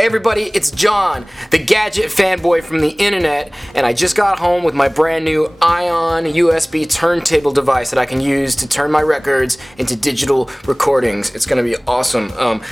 everybody, it's John, the gadget fanboy from the internet, and I just got home with my brand new Ion USB turntable device that I can use to turn my records into digital recordings. It's gonna be awesome. Um,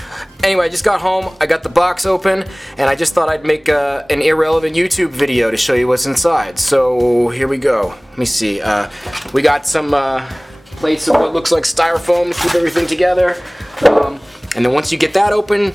anyway, I just got home, I got the box open, and I just thought I'd make uh, an irrelevant YouTube video to show you what's inside. So here we go. Let me see. Uh, we got some uh, plates of what looks like styrofoam to keep everything together. Um, and then once you get that open,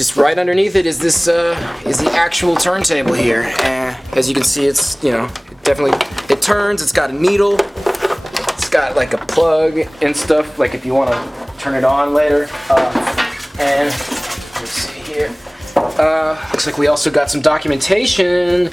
just right underneath it is this uh, is the actual turntable here. And as you can see, it's you know it definitely it turns. It's got a needle. It's got like a plug and stuff. Like if you want to turn it on later. Uh, and let's see here. Uh, looks like we also got some documentation.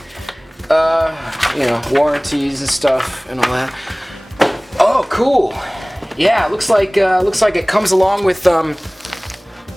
Uh, you know warranties and stuff and all that. Oh, cool. Yeah, looks like uh, looks like it comes along with um,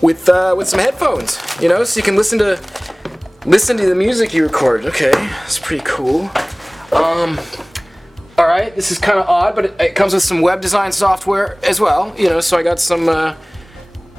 with uh, with some headphones, you know, so you can listen to listen to the music you recorded. Okay, that's pretty cool. Um, all right, this is kind of odd, but it, it, comes with some web design software as well. You know, so I got some. Uh,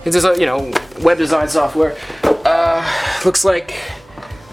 it's just, you know web design software. Uh, looks like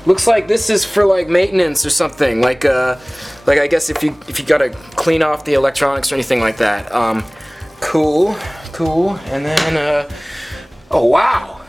looks like this is for like maintenance or something. Like uh, like I guess if you if you gotta clean off the electronics or anything like that. Um, cool, cool, and then uh. Oh, wow.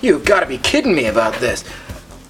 You've got to be kidding me about this.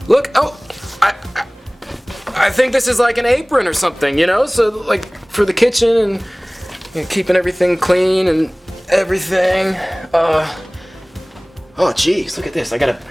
Look, oh, I, I, I, think this is like an apron or something, you know? So, like, for the kitchen and you know, keeping everything clean and everything. Uh, oh, geez, look at this. I got a,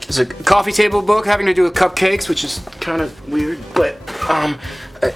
there's a coffee table book having to do with cupcakes, which is kind of weird, but, um, I,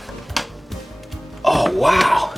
oh, wow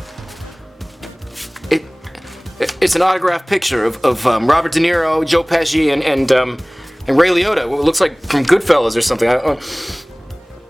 it's an autographed picture of, of um, Robert De Niro, Joe Pesci, and and, um, and Ray Liotta. What looks like from Goodfellas or something. I, uh,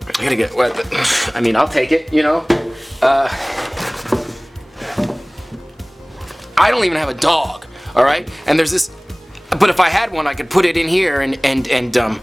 I gotta get. Well, I mean, I'll take it. You know. Uh, I don't even have a dog. All right. And there's this. But if I had one, I could put it in here, and and and um,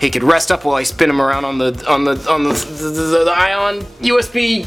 he could rest up while I spin him around on the on the on the the, the, the Ion USB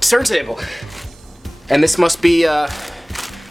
turntable. And this must be. Uh,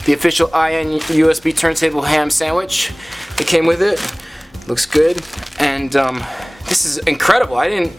the official Ion USB turntable ham sandwich that came with it. Looks good. And um, this is incredible. I didn't,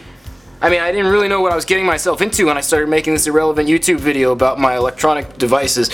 I mean, I didn't really know what I was getting myself into when I started making this irrelevant YouTube video about my electronic devices.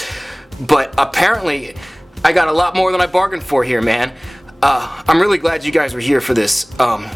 But apparently, I got a lot more than I bargained for here, man. Uh, I'm really glad you guys were here for this. Um,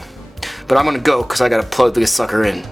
but I'm gonna go because I gotta plug this sucker in.